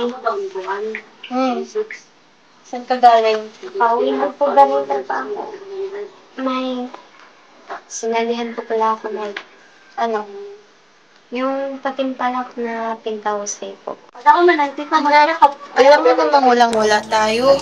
Nay, Hmm. Saan ka galing? pauwi na po ganito pa ako. May, sinalihan po pala ako na Ano? yung patimpalak na pintawse po. Alam mo namang walang-wala tayo.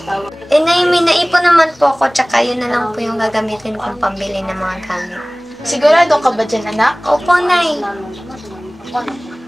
Eh, Nay, may naipon naman po ako, tsaka yun na lang po yung gagamitin kong pambili ng mga gamit. Sigurado ka ba dyan, anak? Opo, Nay.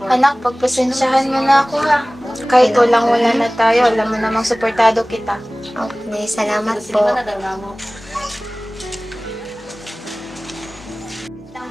Anak, pagpasensyahan mo na ako ha. Kahit walang-wala na tayo, alam mo namang suportado kita. Okay, salamat po.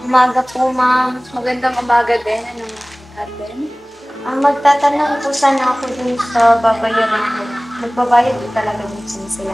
Umaga po, ma'am. Magandang umaga din. Anong atin? Ang magtatanong po sana ako dun sa babayaran ko. Magbabayad po talaga dun sa.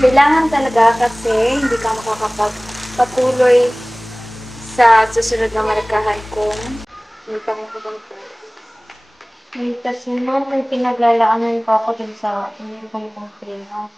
Kailangan talaga kasi hindi ka makakapagpatuloy sa susunod na markahan kung hindi ka makapagpatuloy. Ay, kasi ma'am, may pinaglalaanan pa ako dun sa inyong kong kong pera.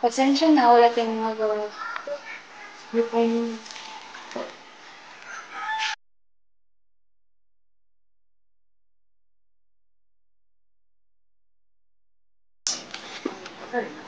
Pasensya na, wala tayong magawa. Yung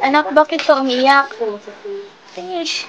Anak, bakit ka umiyak? Ish.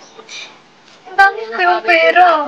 Dami ko yung pera.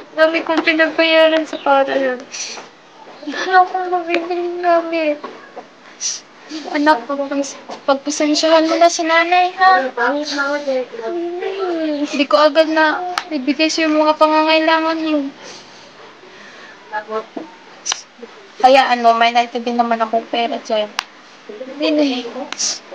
Ang dami kong pinagbayaran sa college. Wala akong mabibili gamit. Anak, pagpas pagpasensyahan mo na si nanay, ha? Hmm, Hindi ko agad na ibigay sa mga pangangailangan mo. Hayaan mo, may naitibig naman akong pera dyan. Hindi na eh.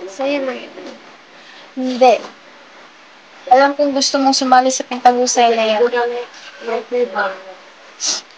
Sa'yo na yun. Hindi. Alam kong gusto mong sumali sa pintagusay na yan.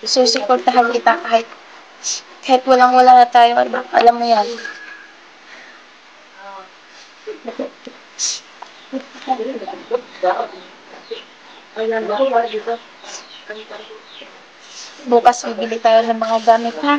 Susuportahan kita kahit kahit walang-wala na tayo. Alam mo yan. Bukas bibili tayo ng mga gamit, ha?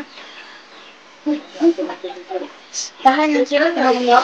Tahan na sila.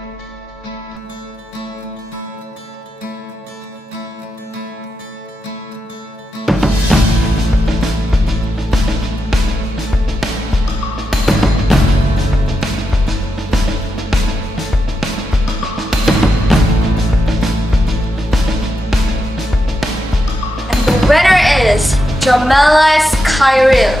Jamela Skyril.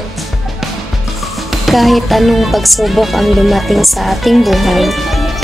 kahit anong pagsubok ang dumating sa ating buhay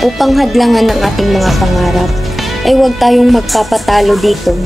upang hadlangan ang ating mga pangarap, ay huwag tayong magpapatalo dito.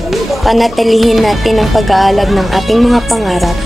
Panatilihin natin ang pag-aalab ng ating mga pangarap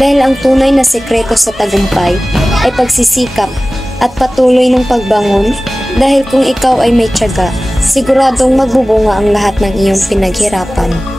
dahil ang tunay na sekreto sa tagumpay ay pagsisikap at patuloy ng pagbangon dahil kung ikaw ay may tiyaga, siguradong magbubunga ang lahat ng iyong pinaghirapan.